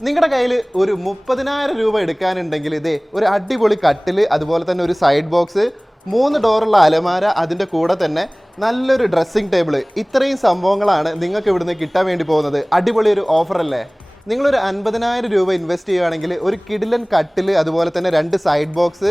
നിങ്ങളുടെ കയ്യിൽ ഒരു മുപ്പതിനായിരം രൂപ എടുക്കാനുണ്ടെങ്കിൽ ഇതേ ഒരു അടിപൊളി കട്ടിൽ അതുപോലെ തന്നെ ഒരു സൈഡ് ബോക്സ് മൂന്ന് ഡോറുള്ള അലമാര അതിന്റെ കൂടെ തന്നെ നല്ലൊരു ഡ്രസ്സിംഗ് ടേബിൾ ഇത്രയും സംഭവങ്ങളാണ് നിങ്ങൾക്ക് ഇവിടുന്ന് കിട്ടാൻ വേണ്ടി പോകുന്നത്. അടിപൊളി ഒരു ഓഫർ അല്ലേ? നിങ്ങളൊരു അൻപതിനായിരം രൂപ ഇൻവെസ്റ്റ് ചെയ്യുകയാണെങ്കിൽ ഒരു കിടിലൻ കട്ടിൽ അതുപോലെ തന്നെ രണ്ട് സൈഡ് ബോക്സ്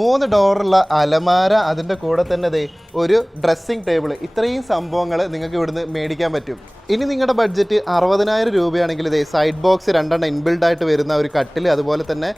മൂന്ന് ഡോറുള്ള അലമാര അതിന്റെ കൂടെ തന്നെ ദേ ഒരു ഡ്രസ്സിംഗ് ടേബിൾ ഇത്രയും സംഭവങ്ങൾ നിങ്ങൾക്ക് ഇവിടുന്ന് മേടിക്കാൻ പറ്റും. ഇനി നിങ്ങളുടെ ബഡ്ജറ്റ് അറുപതിനായിരം രൂപയാണെങ്കിൽ ഇതേ സൈഡ് ബോക്സ് രണ്ടെണ്ണം ഇൻബിൽഡ് ആയിട്ട് വരുന്ന ഒരു കട്ടിൽ അതുപോലെ തന്നെ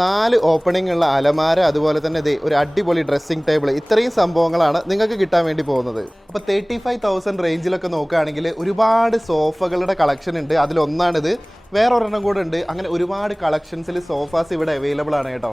നാല് ഓപ്പണിംഗ് ഉള്ള അലമാര അതുപോലെ തന്നെ ഇതേ ഒരു അടിപൊളി ഡ്രസ്സിംഗ് ടേബിൾ ഇത്രയും സംഭവങ്ങളാണ് നിങ്ങൾക്ക് കിട്ടാൻ വേണ്ടി പോകുന്നത്. അപ്പോൾ തേർട്ടി ഫൈവ് തൗസൻഡ് റേഞ്ചിലൊക്കെ നോക്കുകയാണെങ്കിൽ ഒരുപാട് സോഫകളുടെ കളക്ഷൻ ഉണ്ട്. അതിലൊന്നാണിത്. വേറെ ഒരെണ്ണം കൂടെ ഉണ്ട്. അങ്ങനെ ഒരുപാട് കളക്ഷൻസിൽ സോഫാസ് ഇവിടെ അവൈലബിൾ ആണ് കേട്ടോ.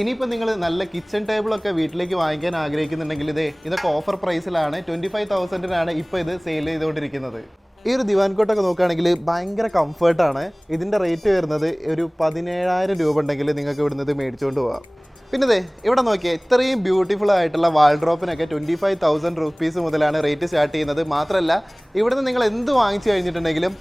ഇനിയിപ്പോൾ നിങ്ങൾ നല്ല കിച്ചൺ ടേബിളൊക്കെ വീട്ടിലേക്ക് വാങ്ങിക്കാൻ ആഗ്രഹിക്കുന്നുണ്ടെങ്കിൽ ഇതേ ഇതൊക്കെ ഓഫർ പ്രൈസിലാണ് ട്വന്റി ഫൈവ് തൗസൻഡിനാണ് ഇപ്പോൾ ഇത് സെയിൽ ചെയ്തുകൊണ്ടിരിക്കുന്നത്. ഈ ഒരു ദിവാൻ കോട്ടൊക്കെ നോക്കുകയാണെങ്കിൽ ഭയങ്കര കംഫർട്ടാണ് ഇതിന്റെ റേറ്റ് വരുന്നത് ഒരു പതിനേഴായിരം രൂപ ഉണ്ടെങ്കിൽ നിങ്ങൾക്ക് ഇവിടുന്ന് ഇത് മേടിച്ചുകൊണ്ട് പോകാം പിന്നെ ദേ ഇവിടെ നോക്കിയാൽ ഇത്രയും ബ്യൂട്ടിഫുൾ ആയിട്ടുള്ള വാൾഡ്രോപ്പിനൊക്കെ ട്വന്റി ഫൈവ് തൗസൻഡ് റുപ്പീസ് മുതലാണ് റേറ്റ് സ്റ്റാർട്ട് ചെയ്യുന്നത്. മാത്രമല്ല ഇവിടുന്ന് നിങ്ങൾ എന്ത് വാങ്ങിച്ചു കഴിഞ്ഞിട്ടുണ്ടെങ്കിലും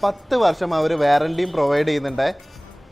പത്ത് വർഷം അവർ വാറണ്ടിയും പ്രൊവൈഡ് ചെയ്യുന്നുണ്ട്.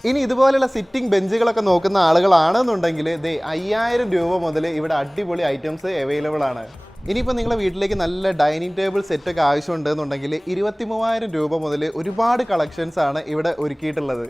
ഇനി ഇതുപോലെയുള്ള സിറ്റിംഗ് ബെഞ്ചുകളൊക്കെ നോക്കുന്ന ആളുകളാണെന്നുണ്ടെങ്കിൽ ദേ അയ്യായിരം രൂപ മുതൽ ഇവിടെ അടിപൊളി ഐറ്റംസ് അവൈലബിൾ ആണ്. ഇനിയിപ്പോൾ നിങ്ങളുടെ വീട്ടിലേക്ക് നല്ല ഡൈനിങ് ടേബിൾ സെറ്റൊക്കെ ആവശ്യമുണ്ടെന്നുണ്ടെങ്കിൽ ഇരുപത്തി മൂവായിരം രൂപ മുതൽ ഒരുപാട് കളക്ഷൻസ് ആണ് ഇവിടെ ഒരുക്കിയിട്ടുള്ളത്.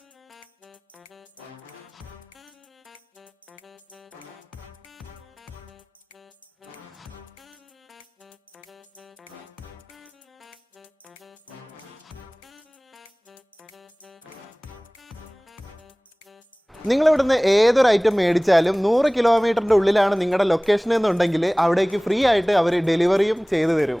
നിങ്ങൾ ഇവിടുന്ന് ഏതൊരു ഐറ്റം മേടിച്ചാലും നൂറ് കിലോമീറ്ററിന്റെ ഉള്ളിലാണ് നിങ്ങളുടെ ലൊക്കേഷൻ എന്നുണ്ടെങ്കിൽ അവിടേക്ക് ഫ്രീ ആയിട്ട് അവർ ഡെലിവറിയും ചെയ്തു തരും.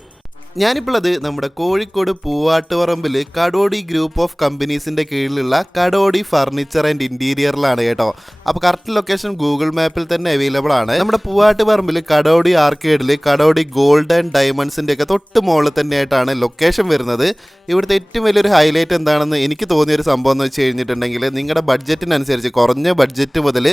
ഞാനിപ്പോൾ അത് നമ്മുടെ കോഴിക്കോട് പൂവാട്ടുപറമ്പിൽ കടോടി ഗ്രൂപ്പ് ഓഫ് കമ്പനീസിന്റെ കീഴിലുള്ള കടോടി ഫർണിച്ചർ ആൻഡ് ഇന്റീരിയറിലാണ് കേട്ടോ. അപ്പോൾ കറക്റ്റ് ലൊക്കേഷൻ ഗൂഗിൾ മാപ്പിൽ തന്നെ അവൈലബിൾ ആണ്. നമ്മുടെ പൂവാട്ടുപറമ്പിൽ കടോടി ആർക്കേഡിൽ കടോടി ഗോൾഡ് ആൻഡ് ഡയമണ്ട്സിന്റെ ഒക്കെ തൊട്ട് മുകളിൽ തന്നെയായിട്ടാണ് ലൊക്കേഷൻ വരുന്നത്. ഇവിടുത്തെ ഏറ്റവും വലിയൊരു ഹൈലൈറ്റ് എന്താണെന്ന് എനിക്ക് തോന്നിയൊരു സംഭവം എന്ന് വെച്ച് കഴിഞ്ഞിട്ടുണ്ടെങ്കിൽ നിങ്ങളുടെ ബഡ്ജറ്റിനനുസരിച്ച് കുറഞ്ഞ ബഡ്ജറ്റ് മുതൽ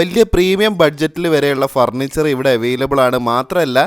വലിയ പ്രീമിയം ബഡ്ജറ്റിൽ വരെയുള്ള ഫർണിച്ചർ ഇവിടെ അവൈലബിൾ ആണ്. മാത്രമല്ല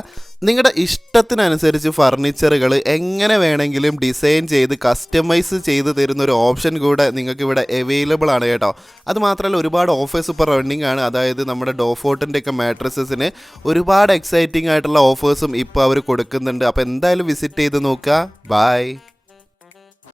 നിങ്ങളുടെ ഇഷ്ടത്തിനനുസരിച്ച് ഫർണിച്ചറുകൾ എങ്ങനെ വേണമെങ്കിലും ഡിസൈൻ ചെയ്ത് കസ്റ്റമൈസ് ചെയ്ത് തരുന്ന ഒരു ഓപ്ഷൻ കൂടെ നിങ്ങൾക്ക് ഇവിടെ അവൈലബിൾ ആണ് കേട്ടോ. അത് മാത്രമല്ല ഒരുപാട് ഓഫേഴ്സ് ഇപ്പോൾ റണ്ണിങ് ആണ്. അതായത് നമ്മുടെ ഡോഫോട്ടിന്റെ ഒക്കെ മാട്രസസിന് ഒരുപാട് എക്സൈറ്റിംഗ് ആയിട്ടുള്ള ഓഫേഴ്സും ഇപ്പോൾ അവർ കൊടുക്കുന്നുണ്ട്. അപ്പോൾ എന്തായാലും വിസിറ്റ് ചെയ്ത് നോക്കുക ബൈ